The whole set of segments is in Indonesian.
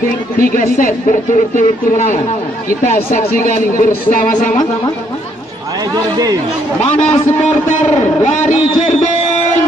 tiga set berturut-turut kemenangan. Kita saksikan bersama-sama. Mana supporter dari Jerbeng?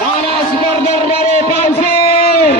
Mana supporter dari Pansir?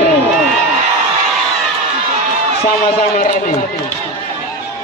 Sama-sama Rani.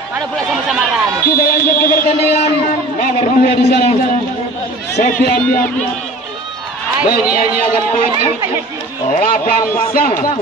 Mana pula sama-sama Rani? Kita lanjut ke pertandingan nomor dua di sana. Sofian menyanyiakan poinnya 8 sama.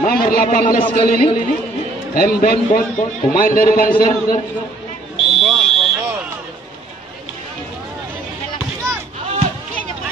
Nomor 18 kali ini. Embon pemain dari Panzer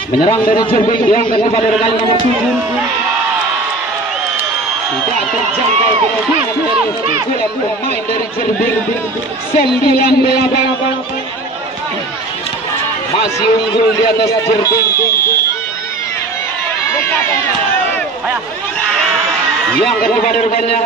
menyerang dari Jerbing diangkat kepada rekan nomor 7 tidak terjangkau kemudian dari pukulan pemain dari Jerbing 98 masih unggul di atas Jerbing yang kepada rekannya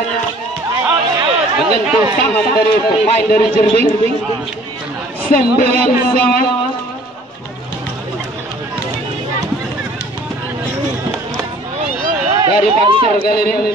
menyentuh tangan dari pemain dari Jerbing sembilan sama dari Panser kali ini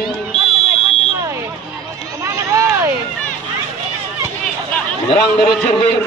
menyerang dari Jerbing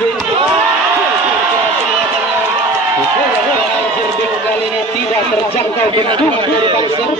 Pukulan Jerbing kali ini tidak terjangkau bendungan dari Panser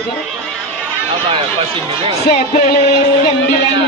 sepuluh sembilan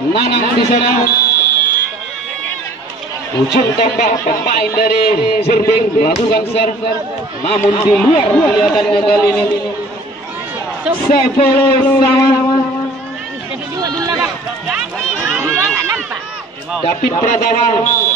Nanang di sana. Ujung tombak pemain dari Jerbing melakukan serve. Namun di luar kelihatannya kali ini. Sepuluh sama. David Pratama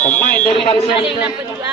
pemain dari juga.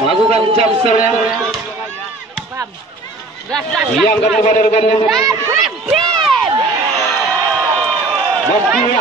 melakukan jump serve-nya Paham? Gas gas. yang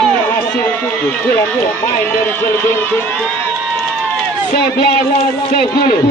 berhasil. Pukulan pemain dari Jerbing 11 10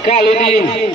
kali ini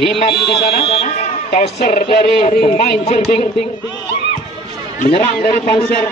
Imam di sana toser dari pemain Jerbing menyerang dari Panser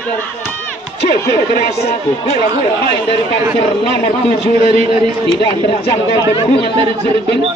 cukup keras. Pukulan pemain dari Panser nomor 7 dari tidak terjangkau bendungan dari nak.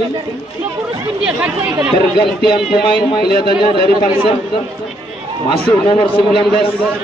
pergantian pemain kelihatannya dari Panser masuk nomor 19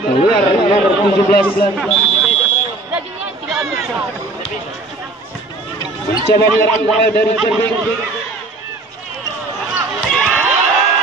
keluar nomor 17 Dagingnya tiga on mencoba menyerang mulai dari Jerbing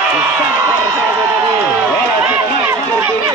Disambar saja dari bola pemain Jerbing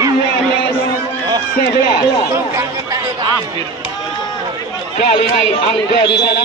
12 11 kali ini Angga di sana.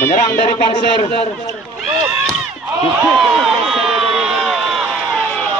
Menyerang dari Panser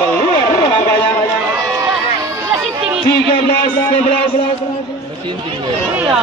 keluar nampaknya. Dua sinting. 13 11 Iya.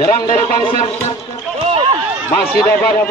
Menyerang dari Panser masih dapat.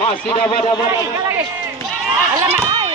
Masih dapat.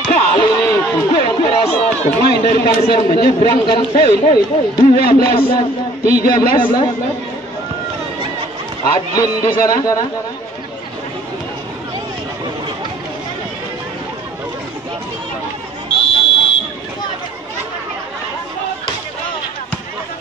Kali ini pukulan keras pemain dari Panser menyeberangkan poin. 12 13 Adlin di sana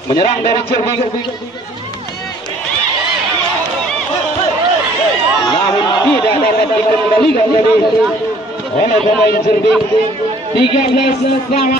menyerang dari Jerbing namun tidak dapat dikembalikan dari oleh pemain Jerbing 13 sama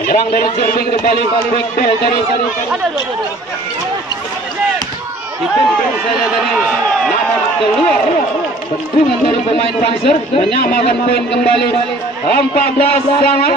menyerang dari Jerbing kembali. Quick ball dari aduh. dibendung saja dari namun keluar. Bendungan dari pemain Panzer menyamakan poin kembali. 14 sama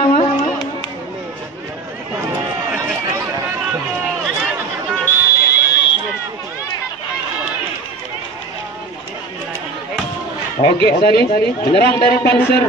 Oke tadi menyerang dari Panzer.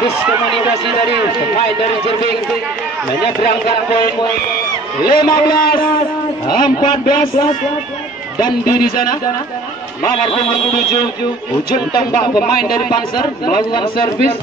Miskomunikasi dari pemain dari Jerbing. Menyeberangkan poin 15 14 dan di sana nomor punggung 7 ujung tombak pemain dari Panzer melakukan servis.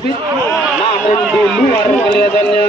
Namun di luar kelihatannya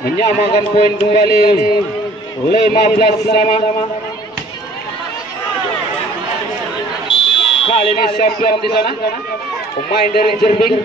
menyamakan poin kembali. 15 15 sama. Kali ini champion di sana. Pemain dari Jerbing.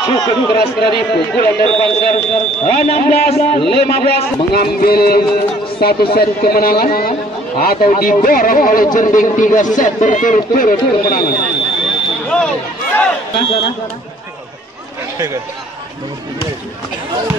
cukup keras tadi pukulan dari Panser 16 15 mengambil satu set kemenangan atau diborong oleh Jending tiga set berturut-turut kemenangan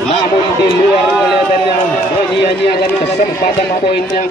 namun di luar kelihatannya menyia-nyiakan kesempatan poinnya.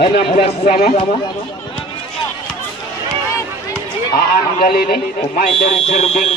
16 sama. Aan kali ini pemain dari Jerbing.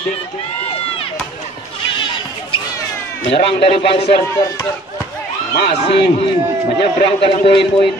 Menyerang dari Banser. Masih menyeberangkan poin.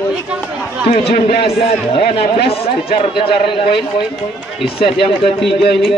17 16 kejar-kejaran poin. Di set yang ketiga ini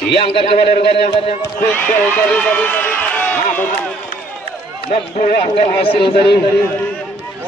diangkat kepada rekannya tadi namun membuahkan hasil dari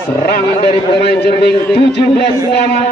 serangan dari pemain Jerbing 17 sama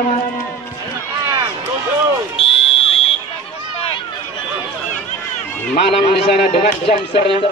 Manang di sana dengan jam sernya.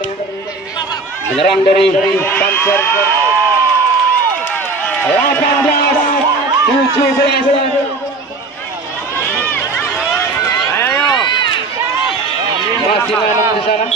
Menyerang dari Panser 18 17 masih di sana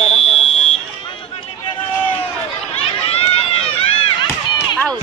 Out.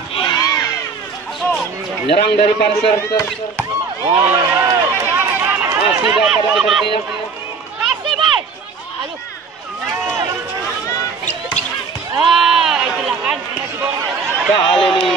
menyerang dari Panser masih dapat sepertinya Kasih, boy. Aduh. Ah, itulah kan. Masih borong kali ini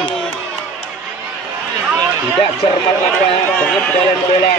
tidak cermat nampaknya pengendalian bola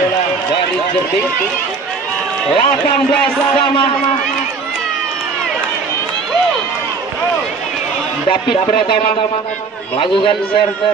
dari Jerbing 18 sama David Pratama melakukan serve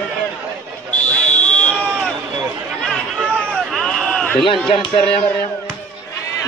dengan serve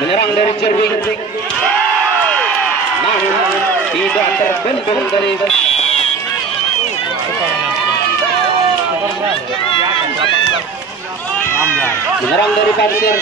menyerang dari Jerbing namun tidak terbendung dari menyerang dari Panser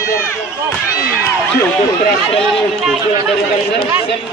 pukulan dari Panser 19 20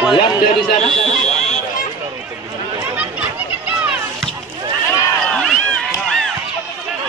Wanda di sana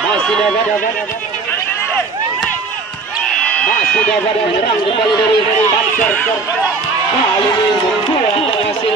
masih dapat masih dapat menyerang kembali dari Panser kali ini membuat hasil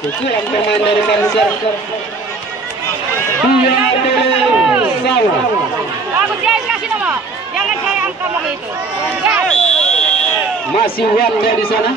pukulan pemain dari Panser dua Bagus nama. Jangan mau itu. Masih Wanda di sana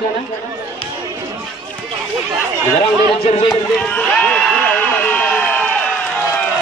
menyerang dari Jerbing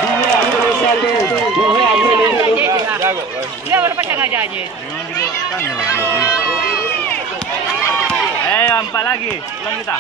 dua puluh satu dua puluh Dia berapa. Eh, empat lagi. Ulang kita.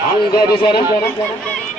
Angga di sana tidak balon bola dari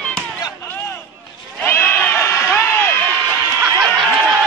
Panser dua menit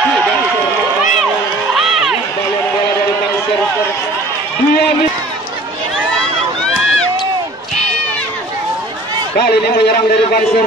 kali ini menyerang dari Panser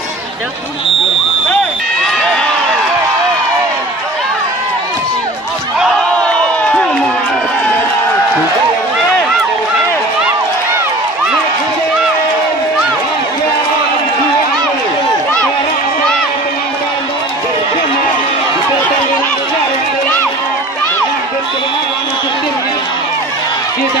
Kita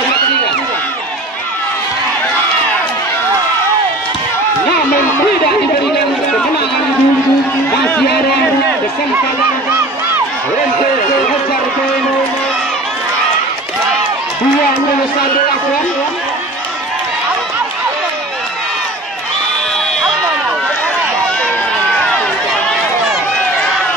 namun tidak diberikan kemenangan masih ada kesempatan untuk mengejar poin satu Aswan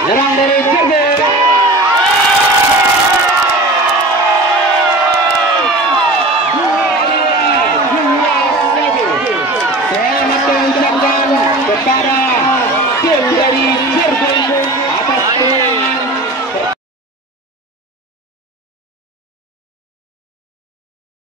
Nyerang dari Cirebon